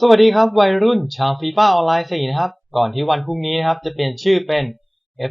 สวัสดีครับวัยรุ่นชาวฟีฟ่าออนไลน์4นะครับ ก่อนที่วันพรุ่งนี้นะครับจะเปลี่ยนชื่อเป็น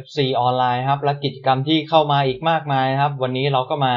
FC ออนไลน์ครับและกิจกรรมที่เข้ามาอีกมากมายนะครับ วันนี้เราก็มา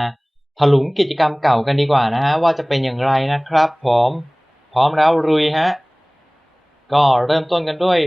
ถลุงกิจกรรมเก่ากันดีกว่านะฮะว่าจะเป็นอย่างไรนะครับผมพร้อมแล้วรุยฮะก็เริ่มต้นกันด้วย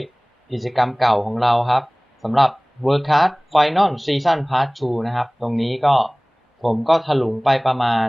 กิจกรรมเก่าของเราครับสำหรับ World Card Final Season Part 2 นะครับ ตรงนี้ก็ผมก็ถลุงไปประมาณ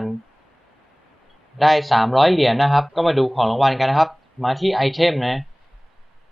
ได้ 300 เหรียญนะครับ ก็มาดูของรางวัลกันนะครับ มาที่ไอเทมนะ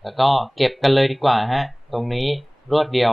แล้วก็เก็บกันเลยดีกว่าฮะ ตรงนี้รวดเดียว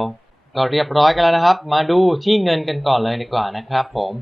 ก็เรียบร้อยกันแล้วนะครับ มาดูที่เงินกันก่อนเลยดีกว่านะครับ ผม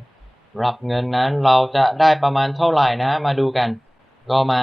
รับเงินนั้นเราจะได้ประมาณเท่าไหร่นะ มาดูกัน ก็มา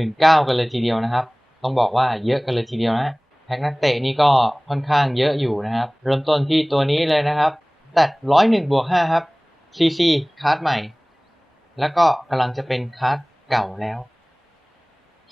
49,000กันเลยทีเดียวนะครับ ต้องบอกว่าเยอะกันเลยทีเดียวนะแพ็กนักเตะนี่ก็ค่อนข้างเยอะอยู่นะครับ เริ่มต้นที่ตัวนี้เลยนะครับแต่ร้อยหนึ่งบวกห้าครับ CC คาร์ดใหม่ แล้วก็กำลังจะเป็นคาร์ดเก่าแล้ว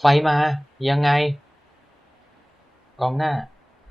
ไฟมา ยังไง กองหน้า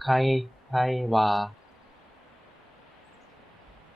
ใครใครวา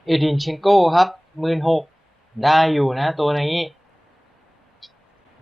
เอดินเชนโก้ครับหมื่นหกได้อยู่นะตัวนี้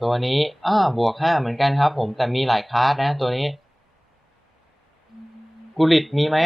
ตัวนี้อ้าบวกห้าเหมือนกันครับผมแต่มีหลายคาร์ดนะตัวนี้ กุลิตมีไหม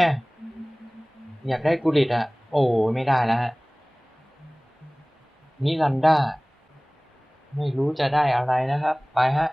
อยากได้กุลิตอะโอ้ไม่ได้แล้วฮะนิรันดาไม่รู้จะได้อะไรนะครับ ไปฮะ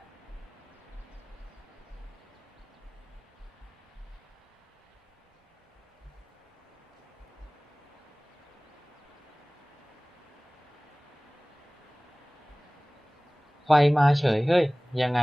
ไฟมาเฉย เฮ้ย ยังไง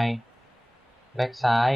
แบ็กซ้าย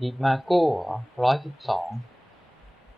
ดิมาโก้ร้อยสิบสอง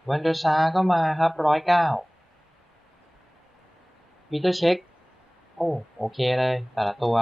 วันเดอร์ซาก็มาครับร้อยเก้าปีเตอร์เช็ค โอ้ โอเคเลย แต่ละตัว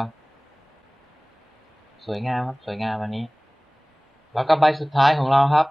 สวยงามครับ สวยงามวันนี้ แล้วก็ใบสุดท้ายของเราครับ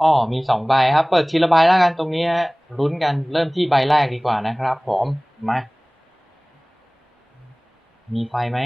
อ้อมีสองใบครับ เปิดทีละใบแล้วกันตรงนี้ฮะลุ้นกันเริ่มที่ใบแรกดีกว่านะครับผมมามีไฟไหม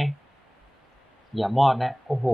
อย่ามอดนะ โอ้โห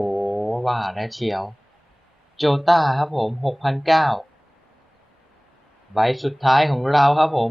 ว่าแล้วเชียว โจต้าครับผมหกพันเก้าใบสุดท้ายของเราครับผม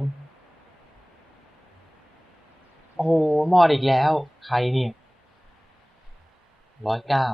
โอ้โหมอดอีกแล้ว ใครเนี่ยร้อยเก้า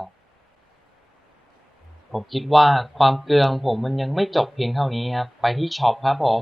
ผมคิดว่าความเกลืองผมมันยังไม่จบเพียงเท่านี้ครับ ไปที่ช็อปครับผม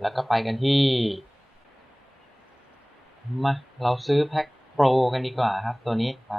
แล้วก็ไปกันที่ มา เราซื้อแพ็คโปรกันดีกว่าครับ ตัวนี้ไป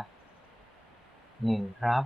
หนึ่งครับ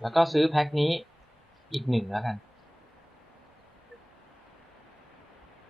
แล้วก็ซื้อแพ็คนี้อีกหนึ่งแล้วกัน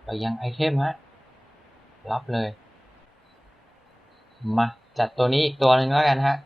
ไปยังไอเทมฮะ รับเลย มาจัดตัวนี้อีกตัวหนึ่งแล้วกันฮะ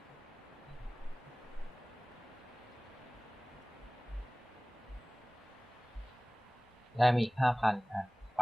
ได้มีอีกห้าพันอะ ไป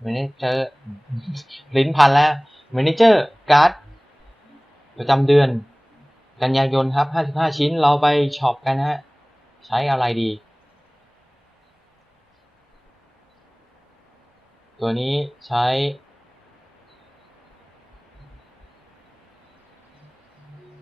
เมนเจอร์ลิ้นพันแล้วเมนเจอร์การ์ดประจำเดือน กันยายนครับ 55 ชิ้นเราไปช็อปกันฮะ ใช้อะไรดี ตัวนี้ใช้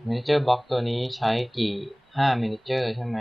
Manager Box ตัวนี้ใช้กี่5 Manager ใช่ไหม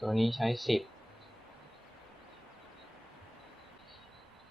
ตัวนี้ใช้10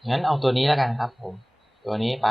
งั้นเอาตัวนี้แล้วกันครับผม ตัวนี้ไป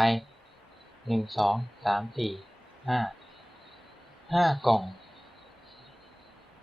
1 2 3 4 5 5กล่อง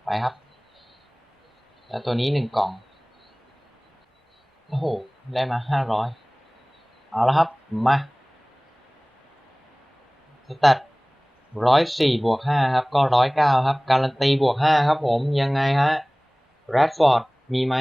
ไปครับ แล้วตัวนี้1กล่อง โอ้โห ได้มา500เอาละครับ มาสแตท ร้อยสี่บวกห้าครับ ก็ร้อยเก้าครับ การันตีบวกห้าครับผมยังไงฮะแรดฟอร์ดมีไหม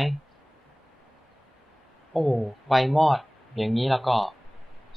โอ้ไฟมอด อย่างนี้แล้วก็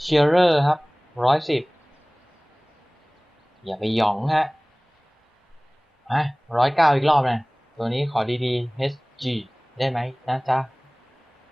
เชียร์เรอร์ครับร้อยสิบอย่าไปหยองฮะอะร้อยเก้าอีกรอบนะ ตัวนี้ขอดีๆ HG ได้ไหมนะจ๊ะ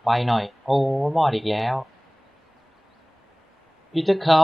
ไปหน่อย โอ้มอดอีกแล้วพีเตอร์เขา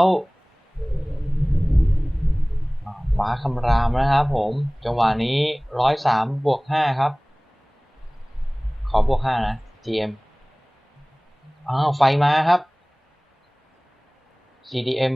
ฟ้าคำรามนะครับผม จังหวะนี้ร้อยสามบวกห้าครับ ขอบวกห้านะ GM อ้าวไฟมาครับ CDM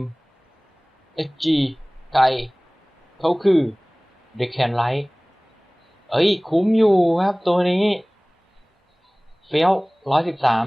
SG ไกเขาคือ The Can Light เอ้ย คุ้มอยู่ครับตัวนี้ เฟี้ยวร้อยสิบสาม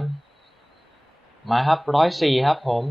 มาครับร้อยสี่ครับผม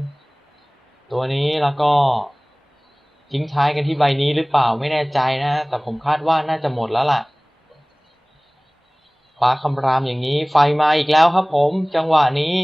ตัวนี้แล้วก็ ทิ้งท้ายกันที่ใบนี้หรือเปล่าไม่แน่ใจนะ แต่ผมคาดว่าน่าจะหมดแล้วล่ะฟ้าคำรามอย่างนี้ไฟมาอีกแล้วครับผมจังหวะนี้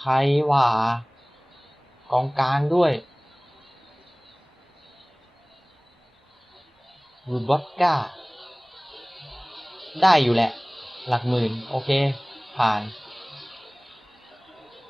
ใครว่ากองกลางด้วยรูบอสก้า ได้อยู่แหละ หลักหมื่น โอเค ผ่าน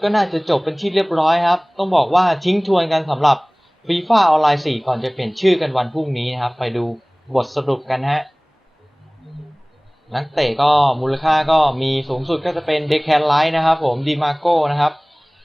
ก็น่าจะจบเป็นที่เรียบร้อยครับ ต้องบอกว่าทิ้งทวนกันสำหรับ ฟีฟ่าออนไลน์ 4 ก่อนจะเปลี่ยนชื่อกันวันพรุ่งนี้นะครับ ไปดูบทสรุปกันฮะ นักเตะก็มูลค่าก็มีสูงสุดก็จะเป็นเดคแคนไลท์นะครับผมดีมาโก้นะครับ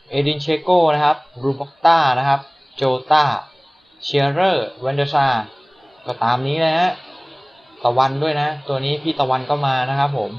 เอดินเชโก้นะครับรูบ็อกต้านะครับ โจตาเชียร์เรอร์วันเดอร์ซาก็ตามนี้นะฮะตะวันด้วยนะ ตัวนี้พี่ตะวันก็มานะครับผม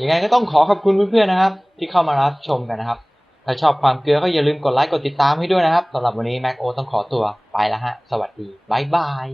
ยังไงก็ต้องขอขอบคุณเพื่อนๆนะครับ ที่เข้ามารับชมกันนะครับ ถ้าชอบความเกลือก็อย่าลืมกดไลค์กดติดตามให้ด้วยนะครับสำหรับวันนี้แม็กโอต้องขอตัวไปแล้วฮะ สวัสดีบายบาย